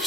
I've